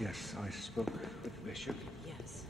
Yes, I spoke with the bishop. Yes.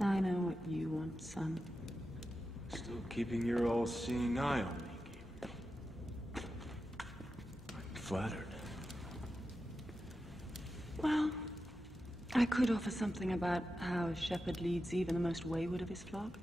I know what you want, son. Still keeping your all-seeing eye on me, Gabriel. I'm flattered. Well, I could offer something about how a shepherd leads even the most wayward of his flock.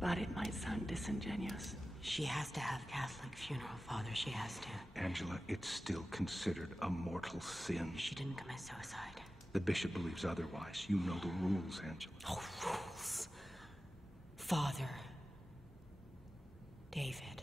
But it might sound disingenuous. She has to have Catholic funeral, Father. She has to. Angela, it's still considered a mortal sin. She didn't commit suicide. The bishop believes otherwise. You know the rules, Angela. Oh, rules. Father. David.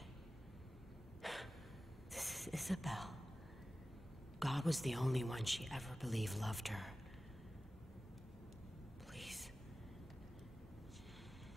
This is Isabel. God was the only one she ever believed loved her. Please.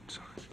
I'm sorry.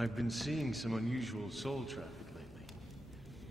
I've been seeing some unusual soul traffic lately.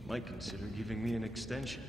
Might consider giving me an extension.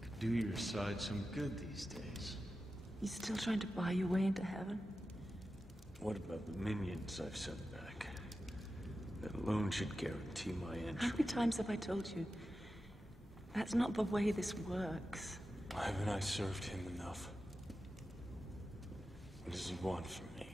Could do your side some good these days. You still trying to buy your way into heaven? What about the minions I've sent back? That alone should guarantee my entry. How many times have I told you? That's not the way this works. Haven't I served him enough? What does he want from me?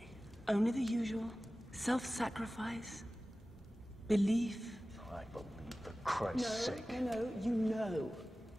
Only the usual. Self-sacrifice. Belief. I believe, for Christ's sake. No, no, you know.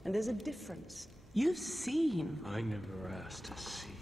And there's a difference. You've seen I never asked to see.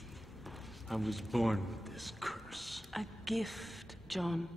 I was born with this curse. a gift, John.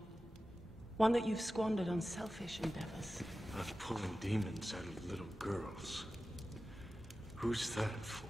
One that you've squandered on selfish endeavors. Not pulling demons out of little girls. Who's that for?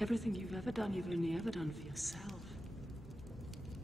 Everything you've ever done, you've only ever done for yourself.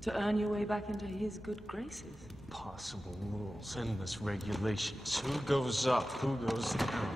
To earn your way back into his good graces. Possible rules, endless regulations. Who goes up, who goes down,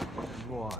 why?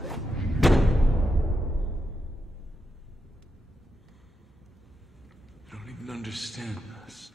You don't even understand this.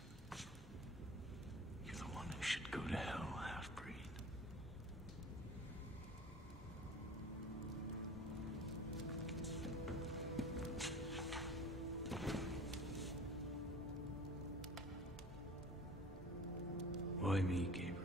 Me, Gabriel?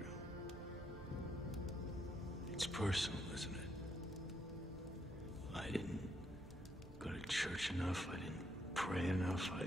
It's personal, isn't it? I didn't go to church enough. I didn't pray enough. I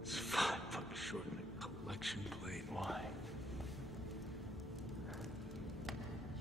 was five bucks short in a collection plate. Why?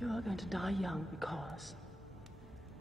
You are going to die young because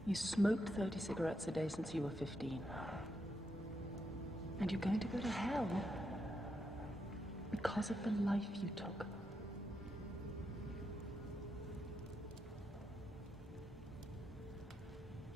you smoked 30 cigarettes a day since you were 15. And you're going to go to hell because of the life you took.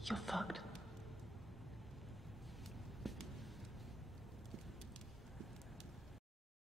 You're fucked.